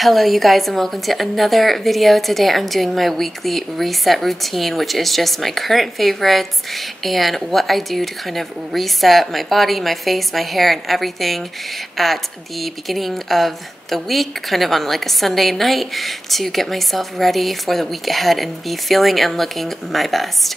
Hello you guys and welcome to another video. Today I'm doing my weekly reset routine which is just my current favorites and what I do to kind of reset my body, my face, my hair and everything at the beginning of the week, kind of on like a Sunday night to get myself ready for the week ahead and be feeling and looking my best.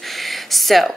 So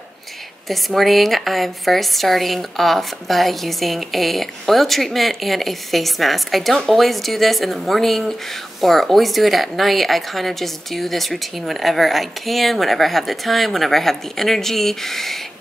this morning, I'm first starting off by using a oil treatment and a face mask. I don't always do this in the morning or always do it at night. I kind of just do this routine whenever I can, whenever I have the time, whenever I have the energy,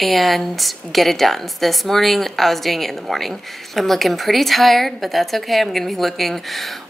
and get it done. So this morning, I was doing it in the morning. I'm looking pretty tired, but that's okay. I'm going to be looking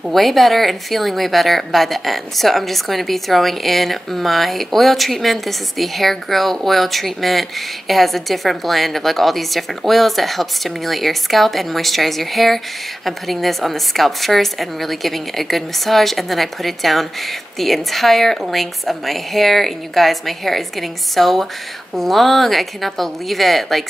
way better and feeling way better by the end. So I'm just going to be throwing in my oil treatment. This is the Hair Grow oil treatment. It has a different blend of like all these different oils that help stimulate your scalp and moisturize your hair. I'm putting this on the scalp first and really giving it a good massage and then I put it down the entire lengths of my hair. And you guys, my hair is getting so long. I cannot believe it. Like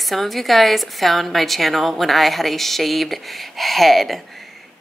some of you guys found my channel when I had a shaved head.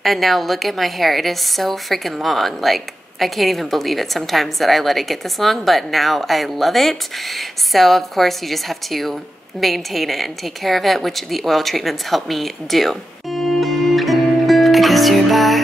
And now look at my hair. It is so freaking long. Like I can't even believe it sometimes that I let it get this long, but now I love it. So of course you just have to maintain it and take care of it, which the oil treatments help me do. I guess you're back.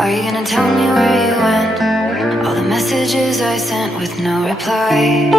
Are you gonna tell me where you went? All the messages I sent with no reply.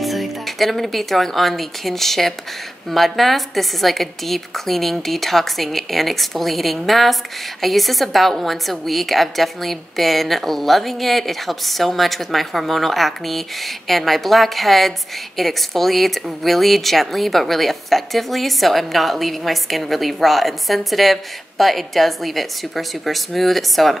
Like then I'm to be throwing on the Kinship Mud Mask. This is like a deep cleaning, detoxing, and exfoliating mask. I use this about once a week. I've definitely been loving it. It helps so much with my hormonal acne and my blackheads. It exfoliates really gently but really effectively, so I'm not leaving my skin really raw and sensitive, but it does leave it super, super smooth. So I'm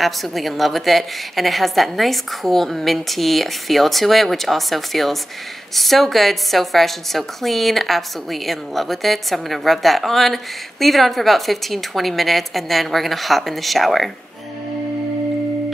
absolutely in love with it. And it has that nice, cool, minty feel to it, which also feels so good, so fresh, and so clean. Absolutely in love with it. So I'm gonna rub that on, leave it on for about 15, 20 minutes, and then we're gonna hop in the shower.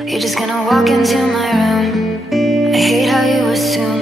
You're just gonna walk into my room. I hate how you assume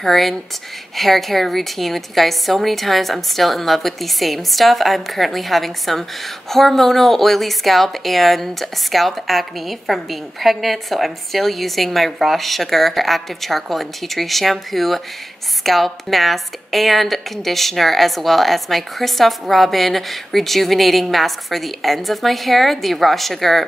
current hair care routine with you guys so many times. I'm still in love with the same stuff. I'm currently having some hormonal oily scalp and scalp acne from being pregnant. So I'm still using my raw sugar active charcoal and tea tree shampoo, scalp mask, and conditioner, as well as my Christophe Robin rejuvenating mask for the ends of my hair. The raw sugar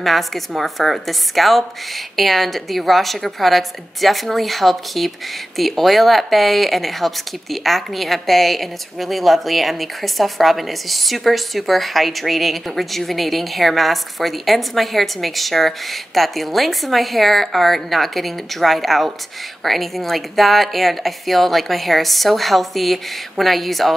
mask is more for the scalp, and the raw sugar products definitely help keep the oil at bay and it helps keep the acne at bay and it's really lovely. And the Christophe Robin is a super, super hydrating, rejuvenating hair mask for the ends of my hair to make sure that the lengths of my hair are not getting dried out or anything like that. And I feel like my hair is so healthy when I use all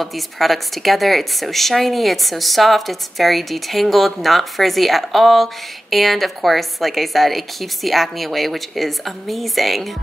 of these products together. It's so shiny, it's so soft, it's very detangled, not frizzy at all. And of course, like I said, it keeps the acne away, which is amazing.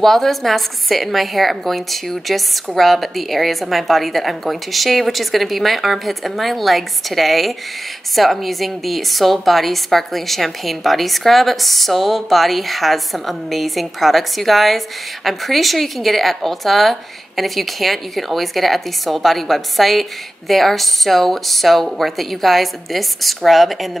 While those masks sit in my hair, I'm going to just scrub the areas of my body that I'm going to shave, which is going to be my armpits and my legs today. So I'm using the Soul Body Sparkling Champagne Body Scrub. Soul Body has some amazing products, you guys. I'm pretty sure you can get it at Ulta and if you can't, you can always get it at the Soul Body website. They are so, so worth it, you guys. This scrub and the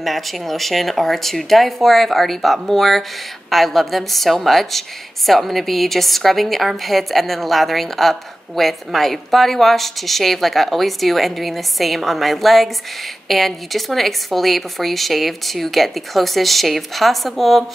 matching lotion are to die for. I've already bought more. I love them so much. So I'm going to be just scrubbing the armpits and then lathering up with my body wash to shave like I always do and doing the same on my legs. And you just want to exfoliate before you shave to get the closest shave possible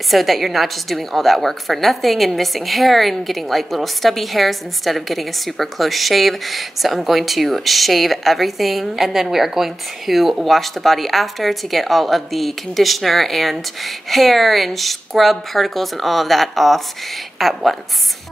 so that you're not just doing all that work for nothing and missing hair and getting like little stubby hairs instead of getting a super close shave. So I'm going to shave everything and then we are going to wash the body after to get all of the conditioner and hair and scrub particles and all of that off at once.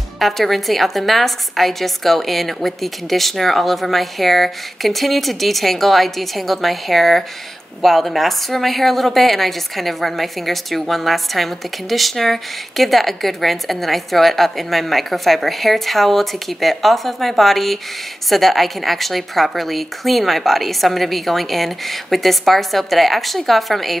After rinsing out the masks, I just go in with the conditioner all over my hair. Continue to detangle. I detangled my hair while the masks were my hair a little bit and I just kind of run my fingers through one last time with the conditioner, give that a good rinse, and then I throw it up in my microfiber hair towel to keep it off of my body so that I can actually properly clean my body. So I'm going to be going in with this bar soap that I actually got from a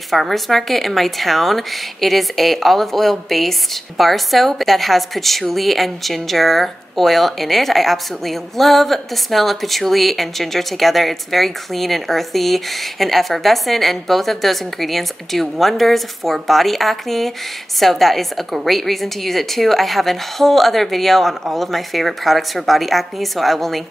farmer's market in my town. It is a olive oil based bar soap that has patchouli and ginger oil in it. I absolutely love the smell of patchouli and ginger together. It's very clean and earthy and effervescent, and both of those ingredients do wonders for body acne. So that is a great reason to use it too. I have a whole other video on all of my favorite products for body acne, so I will link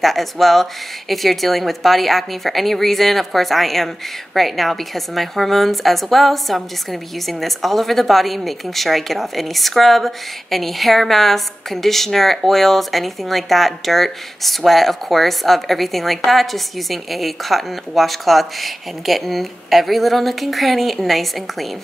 that as well. If you're dealing with body acne for any reason, of course I am right now because of my hormones as well. So I'm just gonna be using this all over the body, making sure I get off any scrub, any hair mask, conditioner, oils, anything like that, dirt, sweat, of course, of everything like that, just using a cotton washcloth and getting every little nook and cranny nice and clean.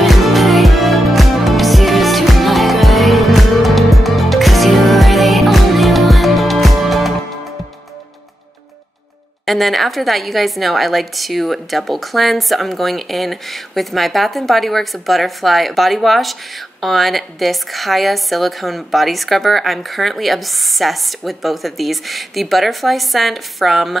And then after that, you guys know I like to double cleanse. So I'm going in with my Bath & Body Works Butterfly Body Wash on this Kaya Silicone Body Scrubber. I'm currently obsessed with both of these. The Butterfly scent from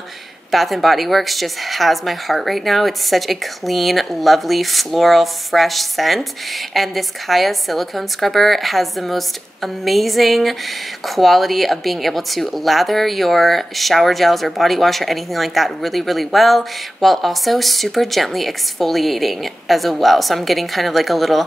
Bath and Body Works just has my heart right now. It's such a clean, lovely, floral, fresh scent. And this Kaya silicone scrubber has the most amazing quality of being able to lather your shower gels or body wash or anything like that really, really well, while also super gently exfoliating as well. So I'm getting kind of like a little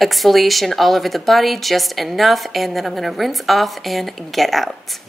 exfoliation all over the body, just enough, and then I'm gonna rinse off and get out.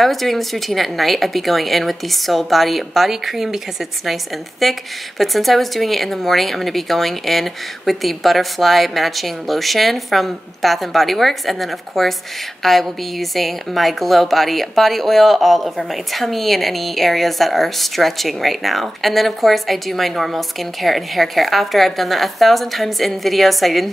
I was doing this routine at night, I'd be going in with the Soul Body Body Cream because it's nice and thick. But since I was doing it in the morning, I'm going to be going in with the Butterfly Matching Lotion from Bath & Body Works. And then, of course, I will be using my Glow Body Body Oil all over my tummy and any areas that are stretching right now. And then, of course, I do my normal skincare and hair care after. I've done that a thousand times in videos, so I didn't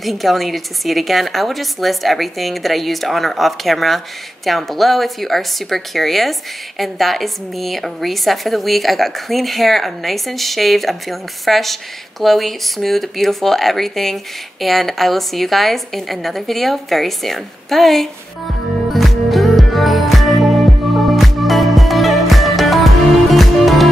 think y'all needed to see it again. I will just list everything that I used on or off camera down below if you are super curious. And that is me, a reset for the week. I got clean hair, I'm nice and shaved, I'm feeling fresh, glowy, smooth, beautiful, everything. And I will see you guys in another video very soon. Bye.